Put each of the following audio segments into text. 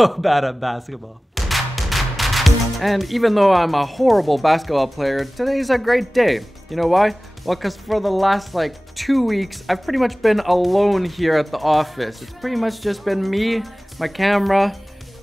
so bad at basketball. And even though I'm a horrible basketball player, today's a great day. You know why? Well, because for the last like two weeks, I've pretty much been alone here at the office. It's pretty much just been me, my camera,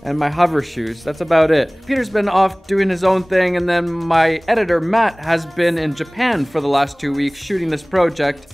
and my hover shoes. That's about it. Peter's been off doing his own thing, and then my editor, Matt, has been in Japan for the last two weeks shooting this project.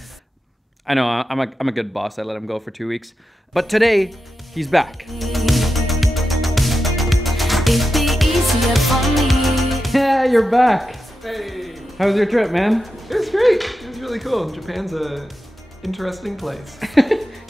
I know, I'm a, I'm a good boss. I let him go for two weeks. But today, he's back. You're back. Hey, How was your trip, man? it was great. It was really cool. Japan's a interesting place.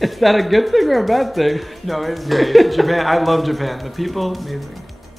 Is that a good thing or a bad thing? No, it's great. Japan, I love Japan. The people, amazing.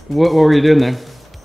What, what were you doing there?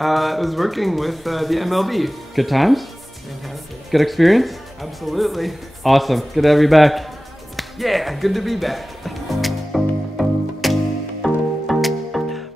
Uh, I was working with uh, the MLB. Good times? Fantastic. Good experience? Absolutely. Awesome. Good to have you back. Yeah, good to be back.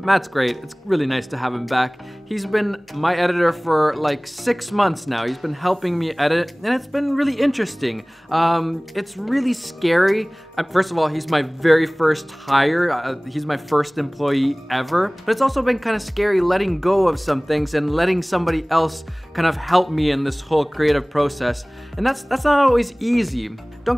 Matt's great. It's really nice to have him back. He's been my editor for like six months now. He's been helping me edit, and it's been really interesting. Um, it's really scary. Uh, first of all, he's my very first hire. Uh, he's my first employee ever. But it's also been kind of scary letting go of some things and letting somebody else kind of help me in this whole creative process. And that's that's not always easy. Don't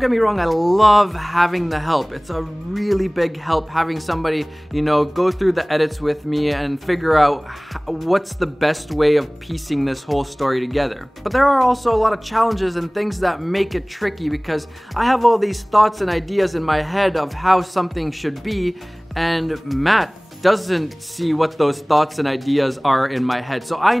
get me wrong, I love having the help. It's a really big help having somebody, you know, go through the edits with me and figure out what's the best way of piecing this whole story together. But there are also a lot of challenges and things that make it tricky because I have all these thoughts and ideas in my head of how something should be, and Matt doesn't see what those thoughts and ideas are in my head. So I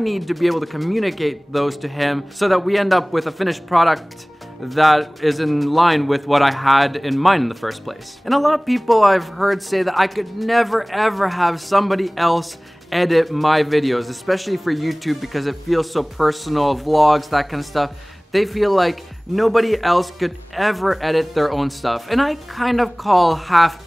need to be able to communicate those to him so that we end up with a finished product that is in line with what I had in mind in the first place. And a lot of people I've heard say that I could never ever have somebody else edit my videos, especially for YouTube because it feels so personal, vlogs, that kind of stuff. They feel like nobody else could ever edit their own stuff. And I kind of call half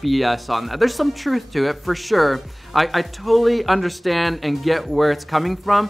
BS on that. There's some truth to it for sure. I, I totally understand and get where it's coming from.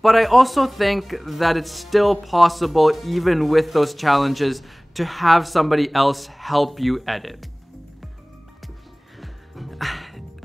But I also think that it's still possible, even with those challenges, to have somebody else help you edit.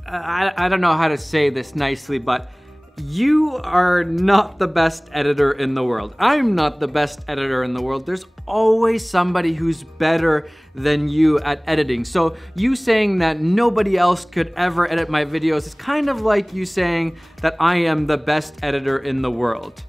I, I don't know how to say this nicely, but you are not the best editor in the world. I'm not the best editor in the world. There's always somebody who's better than you at editing. So you saying that nobody else could ever edit my videos is kind of like you saying that I am the best editor in the world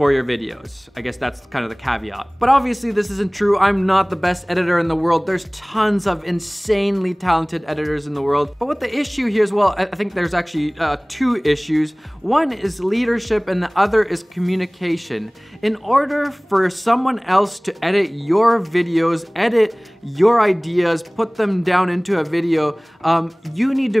for your videos. I guess that's kind of the caveat. But obviously this isn't true. I'm not the best editor in the world. There's tons of insanely talented editors in the world. But what the issue here is, well, I think there's actually uh, two issues. One is leadership and the other is communication. In order for someone else to edit your videos, edit your ideas, put them down into a video, um, you need to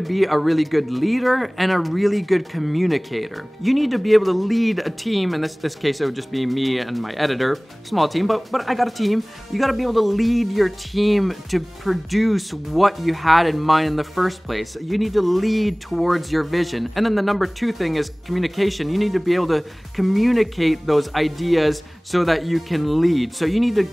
be a really good leader and a really good communicator. You need to be able to lead a team, in this, this case it would just be me and my editor, small team, but, but I got a team. You gotta be able to lead your team to produce what you had in mind in the first place. You need to lead towards your vision. And then the number two thing is communication. You need to be able to communicate those ideas so that you can lead. So you need to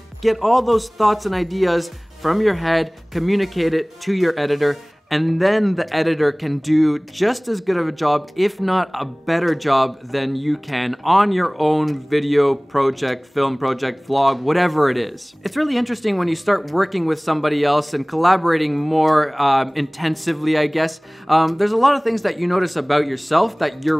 get all those thoughts and ideas from your head, communicate it to your editor, and then the editor can do just as good of a job, if not a better job than you can on your own video project, film project, vlog, whatever it is. It's really interesting when you start working with somebody else and collaborating more um, intensively, I guess. Um, there's a lot of things that you notice about yourself that you're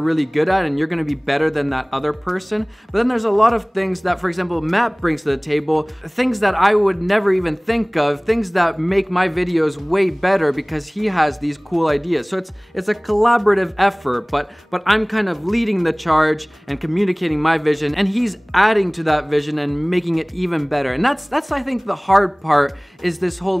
really good at and you're gonna be better than that other person. But then there's a lot of things that, for example, Matt brings to the table, things that I would never even think of, things that make my videos way better because he he has these cool ideas. So it's it's a collaborative effort, but but I'm kind of leading the charge and communicating my vision and he's adding to that vision and making it even better. And that's that's I think the hard part is this whole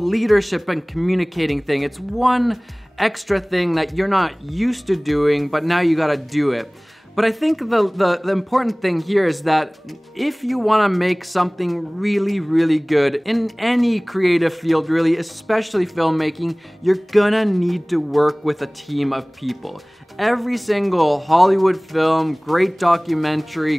leadership and communicating thing. It's one extra thing that you're not used to doing, but now you got to do it. But I think the, the, the, important thing here is that if you wanna make something really, really good in any creative field, really, especially filmmaking, you're gonna need to work with a team of people. Every single Hollywood film, great documentary,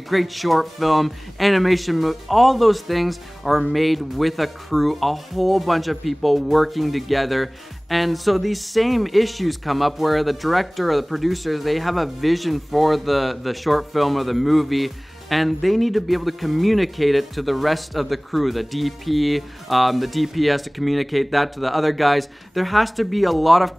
great short film, animation movie, all those things are made with a crew, a whole bunch of people working together. And so these same issues come up where the director or the producers, they have a vision for the, the short film or the movie and they need to be able to communicate it to the rest of the crew, the DP, um, the DP has to communicate that to the other guys. There has to be a lot of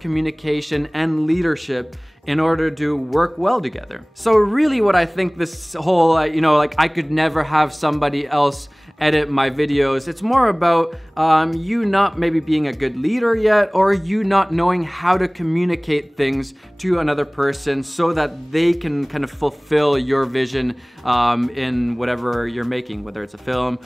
communication and leadership in order to work well together. So really what I think this whole, uh, you know, like I could never have somebody else edit my videos. It's more about um, you not maybe being a good leader yet or you not knowing how to communicate things to another person so that they can kind of fulfill your vision um, in whatever you're making, whether it's a film,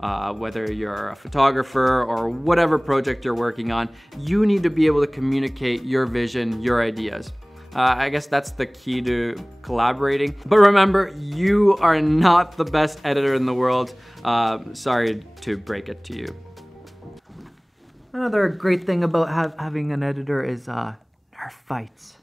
uh, whether you're a photographer or whatever project you're working on. You need to be able to communicate your vision, your ideas. Uh, I guess that's the key to collaborating. But remember, you are not the best editor in the world. Uh, sorry to break it to you. Another great thing about have, having an editor is uh, Nerf fights.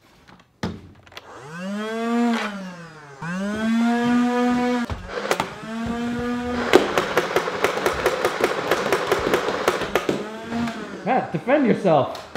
Matt, defend yourself.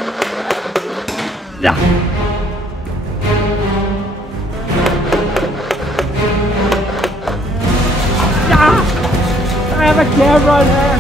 Yeah. Have a camera on her.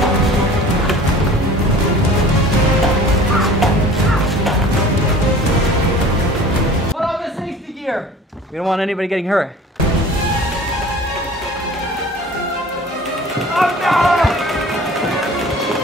Put on the safety gear. We don't want anybody getting hurt. Oh no!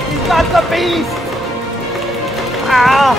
He's got the beast! Ah!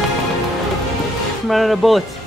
I'm running out of bullets.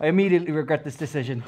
I immediately regret this decision.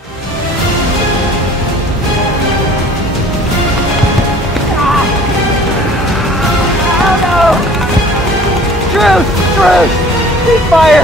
Truce! Truce! Cease fire!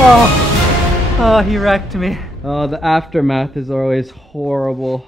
Oh, oh, he wrecked me. Oh, the aftermath is always horrible.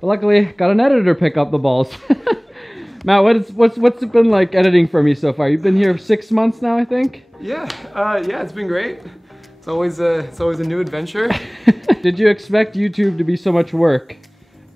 But luckily, got an editor pick up the balls. Matt, what's what's what's it been like editing for me so far? You've been here six months now, I think. Yeah, uh, yeah, it's been great. It's always a it's always a new adventure. Did you expect YouTube to be so much work?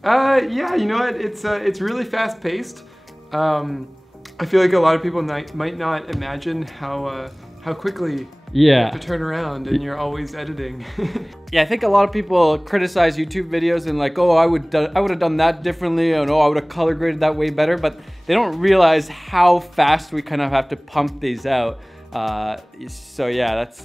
Uh, yeah, you know what? It's uh, it's really fast paced. Um, I feel like a lot of people might, might not imagine how uh, how quickly yeah. you have to turn around and you're always editing. yeah, I think a lot of people criticize YouTube videos and like, oh, I would I would have done that differently, and oh, I would have color graded that way better, but they don't realize how fast we kind of have to pump these out. Uh, so yeah, that's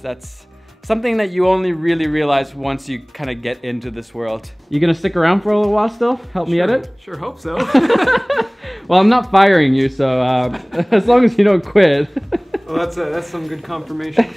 that's something that you only really realize once you kind of get into this world. You gonna stick around for a little while still? Help sure, me edit? Sure, hope so. well, I'm not firing you, so uh, as long as you don't quit. well, that's a, that's some good confirmation.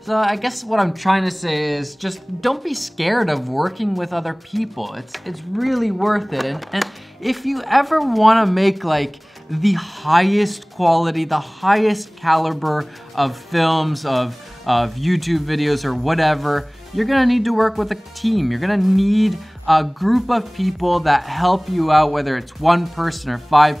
So I guess what I'm trying to say is just don't be scared of working with other people. It's it's really worth it. And and if you ever want to make like the highest quality, the highest caliber of films, of of YouTube videos or whatever, you're gonna need to work with a team. You're gonna need a group of people that help you out, whether it's one person or five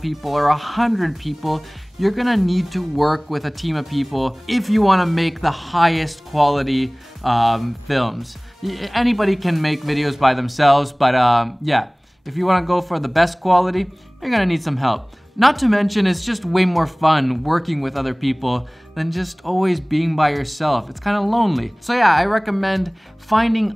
people or a hundred people, you're gonna need to work with a team of people if you wanna make the highest quality um, films. Anybody can make videos by themselves, but um, yeah, if you wanna go for the best quality, you're gonna need some help. Not to mention, it's just way more fun working with other people than just always being by yourself. It's kind of lonely. So yeah, I recommend finding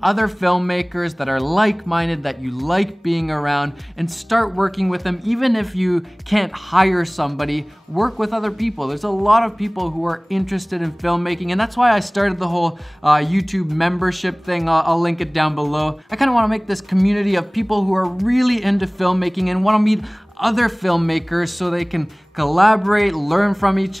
other filmmakers that are like-minded, that you like being around, and start working with them. Even if you can't hire somebody, work with other people. There's a lot of people who are interested in filmmaking, and that's why I started the whole uh, YouTube membership thing. I'll, I'll link it down below. I kind of want to make this community of people who are really into filmmaking and want to meet other filmmakers so they can collaborate, learn from each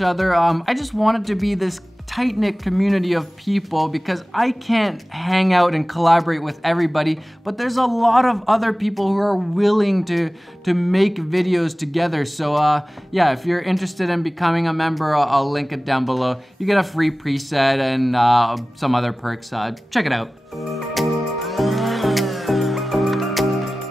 other. Um, I just want it to be this tight-knit community of people because I can't hang out and collaborate with everybody, but there's a lot of other people who are willing to, to make videos together. So uh, yeah, if you're interested in becoming a member, I'll, I'll link it down below. You get a free preset and uh, some other perks. Uh, check it out.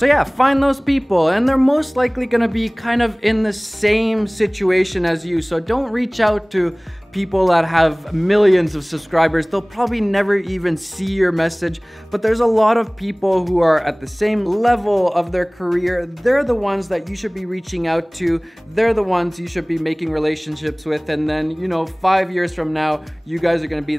So yeah, find those people and they're most likely gonna be kind of in the same situation as you. So don't reach out to people that have millions of subscribers. They'll probably never even see your message, but there's a lot of people who are at the same level of their career. They're the ones that you should be reaching out to. They're the ones you should be making relationships with. And then, you know, five years from now, you guys are to be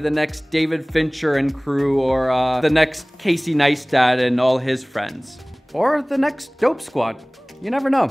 the next David Fincher and crew or uh, the next Casey Neistat and all his friends or the next Dope Squad. You never know.